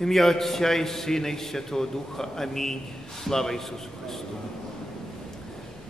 ім'я Отця і Сина, і Святого Духа. Амінь. Слава Ісусу Христу.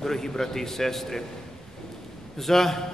Дорогі брати і сестри, за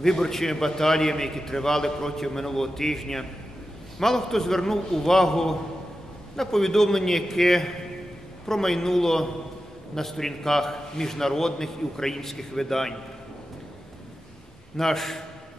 виборчими баталіями, які тривали протягом минулого тижня, мало хто звернув увагу на повідомлення, яке промайнуло на сторінках міжнародних і українських видань. Наш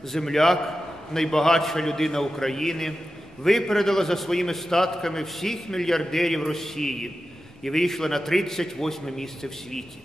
земляк, найбагатша людина України, випередила за своїми статками всіх мільярдерів Росії і вийшла на 38 місце в світі.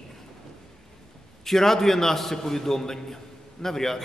Чи радує нас це повідомлення? Навряд.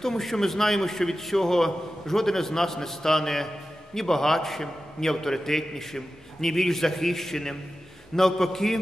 Тому що ми знаємо, що від цього жоден із нас не стане ні багатшим, ні авторитетнішим, ні більш захищеним. Навпаки,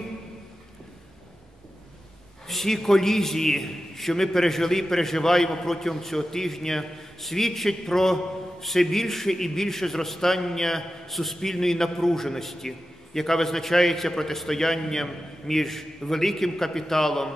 всі колізії, що ми пережили і переживаємо протягом цього тижня, свідчать про все більше і більше зростання суспільної напруженості, яка визначається протистоянням між великим капіталом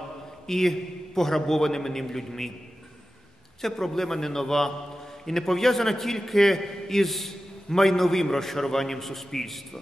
і пограбованими ним людьми. Ця проблема не нова і не пов'язана тільки із майновим розчаруванням суспільства.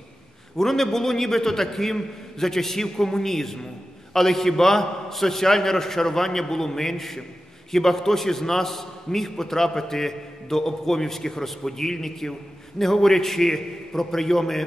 Воно не було нібито таким за часів комунізму, але хіба соціальне розчарування було меншим? Хіба хтось із нас міг потрапити до обкомівських розподільників, не говорячи про прийоми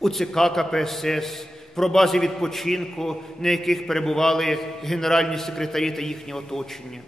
УЦК КПСС, про бази відпочинку, на яких перебували генеральні секретарі та їхнє оточення?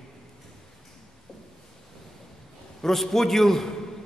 Розподіл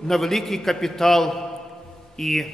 на великий капітал і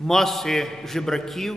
маси жебраків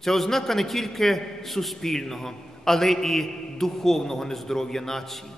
це ознака не тільки суспільного, але і духовного нездоров'я нації.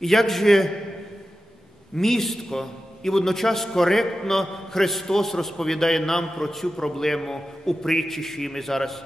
І як же містко і водночас коректно Христос розповідає нам про цю проблему у притчі, що ми зараз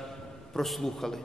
прослухали.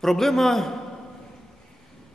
Проблема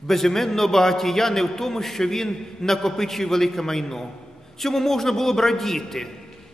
безіменного багатія не в тому, що він накопичує велике майно. Цьому можна було б радіти,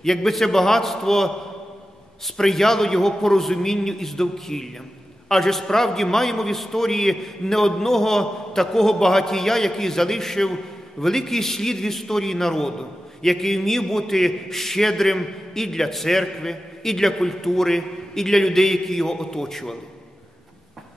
якби це багатство сприяло його порозумінню із довкіллям. Адже справді маємо в історії не одного такого багатія, який залишив великий слід в історії народу, який вмів бути щедрим і для церкви, і для культури, і для людей, які його оточували.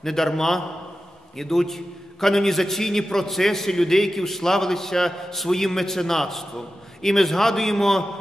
Недарма йдуть канонізаційні процеси людей, які уславилися своїм меценатством. І ми згадуємо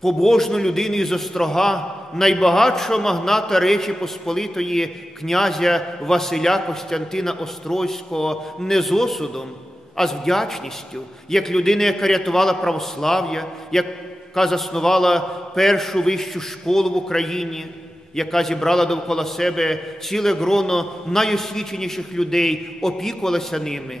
побожну людину із острога, найбагатшого магната Речі Посполитої князя Василя Костянтина Острозького не з осудом, а з вдячністю, як людина, яка рятувала православ'я, яка заснувала першу вищу школу в Україні яка зібрала довкола себе ціле гроно найосвіченіших людей, опікувалася ними,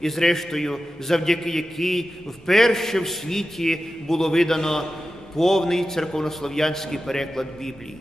і, зрештою, завдяки якій вперше в світі було видано повний церковнослов'янський переклад Біблії.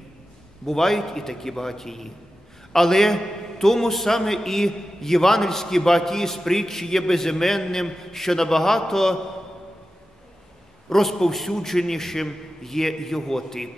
Бувають і такі багатії. Але тому саме і євангельські багатії з притчі є безіменним, що набагато розповсюдженішим є його тип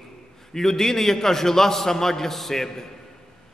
людини, яка жила сама для себе,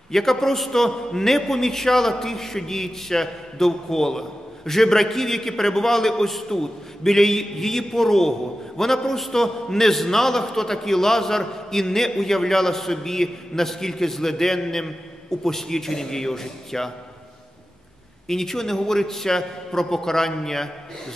яка просто не помічала тих, що діється довкола, жебраків, які перебували ось тут, біля її порогу. Вона просто не знала, хто такий Лазар, і не уявляла собі, наскільки зледенним упослідженим її життя. І нічого не говориться про покарання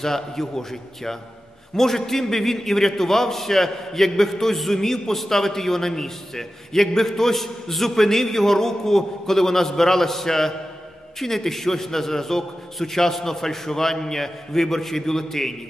за його життя. Може, тим би він і врятувався, якби хтось зумів поставити його на місце, якби хтось зупинив його руку, коли вона збиралася чинити щось на зразок сучасного фальшування виборчих бюлетенів,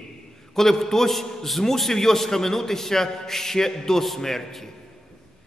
коли б хтось змусив його схаменутися ще до смерті.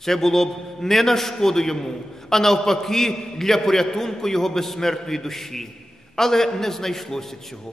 Це було б не на шкоду йому, а навпаки, для порятунку його безсмертної душі. Але не знайшлося цього.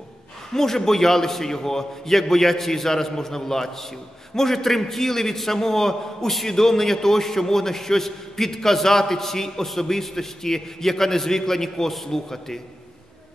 Може, боялися його, як бояться і зараз можновладців. Може, тремтіли від самого усвідомлення того, що можна щось підказати цій особистості, яка не звикла нікого слухати.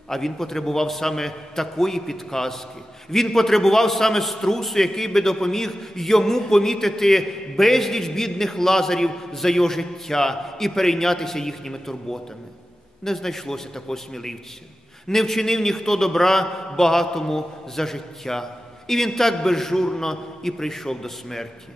А він потребував саме такої підказки. Він потребував саме струсу, який би допоміг йому помітити безліч бідних лазарів за його життя і перейнятися їхніми турботами. Не знайшлося такого сміливця не вчинив ніхто добра багатому за життя. І він так безжурно і прийшов до смерті.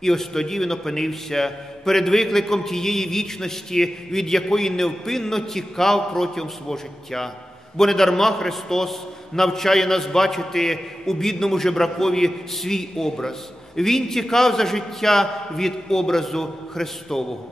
І ось тоді він опинився перед викликом тієї вічності, від якої невпинно тікав протягом свого життя. Бо недарма Христос навчає нас бачити у бідному жебракові свій образ. Він тікав за життя від образу Христового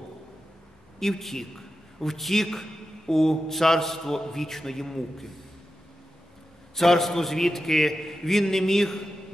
і втік, втік у царство вічної муки. Царство, звідки він не міг,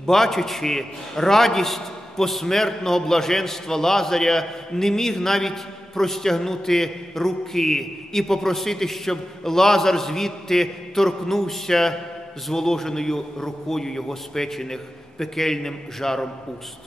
бачачи радість посмертного блаженства Лазаря, не міг навіть простягнути руки і попросити, щоб Лазар звідти торкнувся зволоженою рукою його спечених пекельним жаром уст.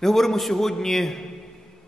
Ми говоримо сьогодні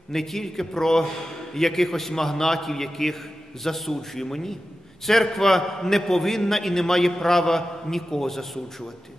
не тільки про якихось магнатів, яких засуджуємо, ні. Церква не повинна і не має права нікого засуджувати.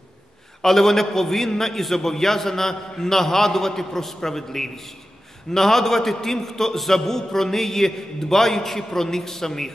Але вона повинна і зобов'язана нагадувати про справедливість, нагадувати тим, хто забув про неї, дбаючи про них самих,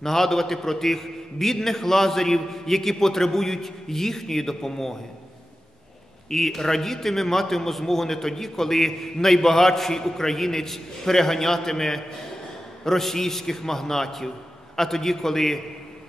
нагадувати про тих бідних лазарів, які потребують їхньої допомоги. І радіти ми матимемо змогу не тоді, коли найбагатший українець переганятиме російських магнатів, а тоді, коли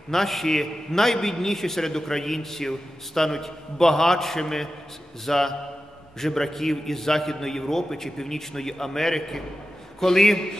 наші найбідніші серед українців стануть багатшими за жебраків із Західної Європи чи Північної Америки, коли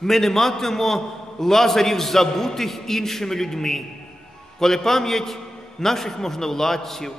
ми не матимемо лазарів забутих іншими людьми, коли пам'ять наших можновладців,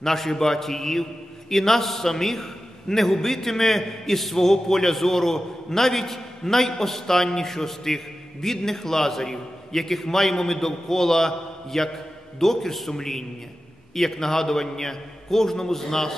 наших багатіїв і нас самих не губитиме із свого поля зору навіть найостаннішого з тих бідних лазарів, яких маємо ми довкола як докір сумління і як нагадування кожному з нас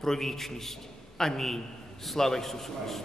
про вічність. Амінь. Слава Ісусу Христу!